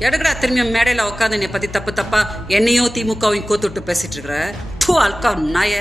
எடுக்கடா திரும்பி மேடையில் உட்காந்து என்னை பத்தி தப்பு தப்பா என்னையும் திமுகவையும் கோத்துட்டு பேசிட்டு இருக்கிற? தூ அல்கா நாய.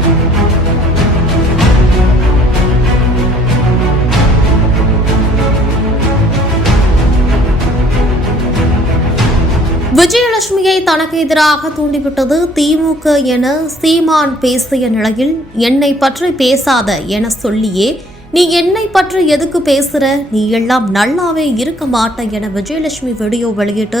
விஜயலட்சுமியை தனக்கு எதிராக தூண்டிவிட்டது திமுக என சீமான் பேசிய நிலையில் என்னை பற்றி பேசாத என சொல்லியே நீ என்னை பற்றி எதுக்கு பேசுற? நீ எல்லாம் நல்லாவே இருக்க மாட்ட என விஜயலட்சுமி வீடியோ வெளியிட்டு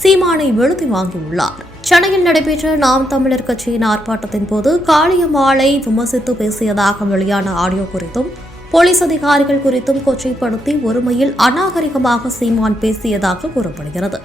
சீமானை விழுதி வாங்கியுள்ளார். சென்னையில் நடைபெற்ற நாம் தமிழர் கட்சியின் ஆர்ப்பாட்டத்தின் போது காளியம்மாளை விமர்சித்து பேசியதாக வெளியான ஆடியோ குறித்தும் போலீஸ் அதிகாரிகள் குறித்தும் கொச்சைப்படுத்தி ஒருமையில் அநாகரிகமாக சீமான் பேசியதாக கூறப்படுகிறது.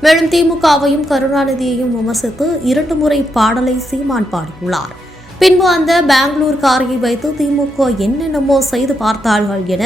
மேலும் திமுகவையும் கருணாநிதியையும் விமர்சித்து இரண்டு முறை பாடலை சீமான் பாடியுள்ளார். பின்பு அந்த பெங்களூர் காரியை வைத்து திமுக என்னென்னமோ செய்து பார்த்தார்கள் என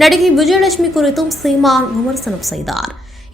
நடிகை விஜயலட்சுமி குறித்தும் சீமான் விமர்சனம் செய்தார்.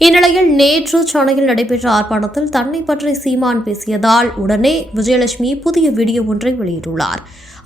இந்நிலையில் நேற்று சென்னையில் நடைபெற்ற ஆர்ப்பாட்டத்தில் தன்னை பற்றி சீமான் பேசியதால் உடனே விஜயலட்சுமி புதிய வீடியோ ஒன்றை வெளியிட்டுள்ளார்.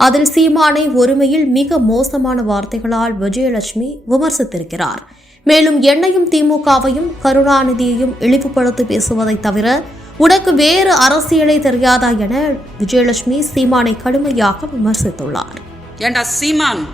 அதில் சீமானை ஒருமையில் மிக மோசமான வார்த்தைகளால் விஜயலட்சுமி விமர்சித்திருக்கிறார். மேலும் என்னையும் திமுகவையும் கருணாநிதியையும் இழிவுபடுத்தி பேசுவதை தவிர உனக்கு வேறு அரசியலை தெரியாதா என விஜயலட்சுமி சீமானை கடுமையாக விமர்சித்துள்ளார். ஏண்டா சீமான்?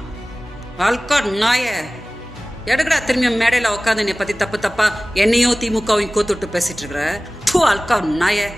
நாய. எடுக்கடா திரும்பி மேடையில் உட்காந்து என்னை பத்தி தப்பு தப்பா என்னையும் திமுகவையும் கூத்துட்டு விட்டு பேசிட்டு இருக்கிற தூ அல்கா நாயே.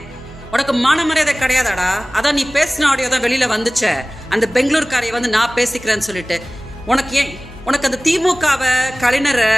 உனக்கு மான மரியாதை கிடையாதாடா? அதான் நீ பேசின ஆடியோ தான் வெளியில வந்துச்சே. அந்த பெங்களூர்காரையை வந்து நான் பேசிக்கிறேன்னு சொல்லிட்டு. உனக்கு ஏன் உனக்கு அந்த திமுகவை கலைஞரை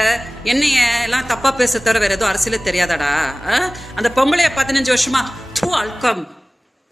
என்னைய எல்லாம் தப்பா பேச தவிர வேற எதுவும் அரசியலே தெரியாதாடா ஆ? அந்த பொம்பளைய பதினஞ்சு வருஷமா தூ அல்கம்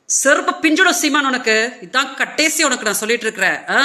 செருப்பு பிஞ்சுடும் சீமான் உனக்கு இதான் கட்டேசி உனக்கு நான் சொல்லிட்டு இருக்கிறேன் ஆ?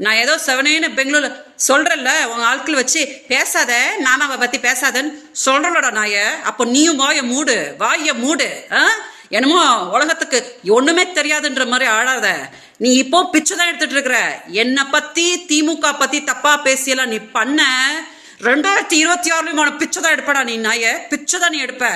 நான் ஏதோ செவனேன்னு பெங்களூர்ல சொல்றல உங்க ஆட்கள் வச்சு பேசாத நானும் அவ பத்தி பேசாதன்னு சொல்றலோட நாய அப்போ நீயும் வாய மூடு வாய மூடு ஆ? என்னமோ உலகத்துக்கு ஒண்ணுமே தெரியாதுன்ற மாதிரி ஆடாத நீ இப்போ பிச்சை தான் எடுத்துட்டு இருக்கிற. என்னை பத்தி திமுக பத்தி தப்பா பேசியெல்லாம் நீ பண்ண. ரெண்டாயிரத்தி இருபத்தி ஆறுலயும் உனக்கு பிச்சை தான் எடுப்படா நீ நாய. பிச்சை தான் நீ எடுப்ப.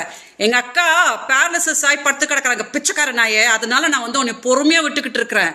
எங்க அக்கா பேரலிசஸ் ஆகி படுத்து கிடக்குறாங்க பிச்சைக்கார நாயே. அதனால நான் வந்து உன்னை பொறுமையா விட்டுக்கிட்டு இருக்கிறேன்.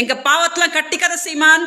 எங்க பாவத்தெல்லாம் கட்டிக்காத சீமான்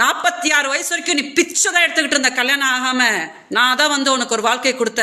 நாற்பத்தி ஆறு வயசு வரைக்கும் நீ பிச்சை தான் எடுத்துக்கிட்டு இருந்த கல்யாணம் ஆகாம நான் தான் வந்து உனக்கு ஒரு வாழ்க்கை கொடுத்த.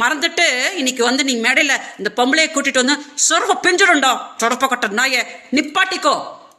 மறந்துட்டு இன்னைக்கு வந்து நீ மேடையில இந்த பொம்பளையை கூட்டிட்டு வந்து சொருக பிஞ்சிடும்டா தொடப்ப கொட்ட நாய. நிப்பாட்டிக்கோ.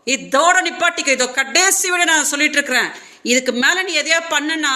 இதோட நிப்பாட்டிக்கோ. இதோ கடைசி விட நான் சொல்லிட்டு இருக்கிறேன். இதுக்கு மேல நீ எதையா பண்ணுனா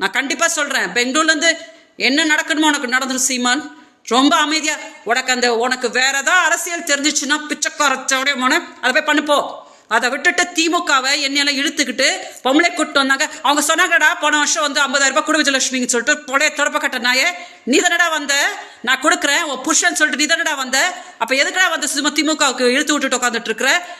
நான் கண்டிப்பா சொல்றேன். பெங்களூர்ல இருந்து என்ன நடக்கணுமோ உனக்கு நடந்துரும் சீமான். ரொம்ப அமைதியா. உனக்கு அந்த உனக்கு வேற ஏதாவது அரசியல் தெரிஞ்சிச்சுன்னா பிச்சைக்காரச்சோடைய மன அதை போய் பண்ணுப்போ அதை விட்டுட்டு திமுகவை என்னையெல்லாம் இழுத்துக்கிட்டு பொம்பளை கூட்டு வந்தாங்க. அவங்க சொன்னாங்கடா போன வருஷம் வந்து ஐம்பதாயிரம் ரூபாய் குடும்ப விஜயலட்சுமின்னு சொல்லிட்டு பொடைய தொடக்கட்ட நாயே நீ தானடா வந்த? நான் கொடுக்குறேன் உன் புருஷன் சொல்லிட்டு நீ தானடா வந்த? அப்போ எதுக்குடா வந்து சும்மா திமுகவுக்கு இழுத்து விட்டுட்டு உட்காந்துட்டு இருக்கிற?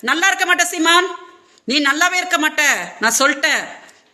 நல்லா இருக்க மாட்டே சீமான். நீ நல்லாவே இருக்க மாட்ட. நான் சொல்லிட்டேன்.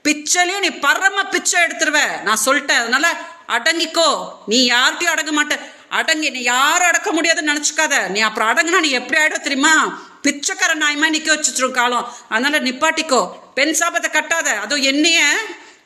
பிச்சையிலையும் நீ பரம பிச்சை எடுத்துருவ. நான் சொல்லிட்டேன். அதனால அடங்கிக்கோ. நீ யார்கிட்டயும் அடங்க மாட்ட. அடங்கி நீ யாரும் அடக்க முடியாதுன்னு நினைச்சுக்காத. நீ அப்புறம் அடங்குனா நீ எப்படி ஆயிடும் தெரியுமா? பிச்சைக்கார நாயமா நிற்க வச்சுட்டு காலம். அதனால நிப்பாட்டிக்கோ. பெண் சாபத்தை கட்டாத. அதுவும் என்னைய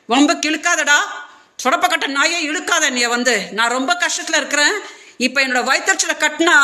ரொம்ப கிழுக்காதடா. சொடப்ப கட்ட நாயே இழுக்காத நீ வந்து. நான் ரொம்ப கஷ்டத்தில் இருக்கிறேன். இப்போ என்னோட வயிற்றுல கட்டினா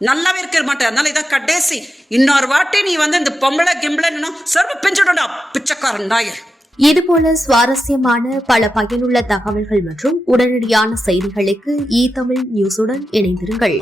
நல்லாவே இருக்க மாட்டேன். அதனால இதான் கடைசி. இன்னொரு வாட்டி நீ வந்து இந்த பொம்பளை கிம்பளைன்னு சொருப்பு பிஞ்சிடும்டா பிச்சைக்காரன் நாயே. இதுபோல சுவாரஸ்யமான பல பயனுள்ள தகவல்கள் மற்றும் உடனடியான செய்திகளுக்கு இ தமிழ் நியூஸுடன் இணைந்திருங்கள்.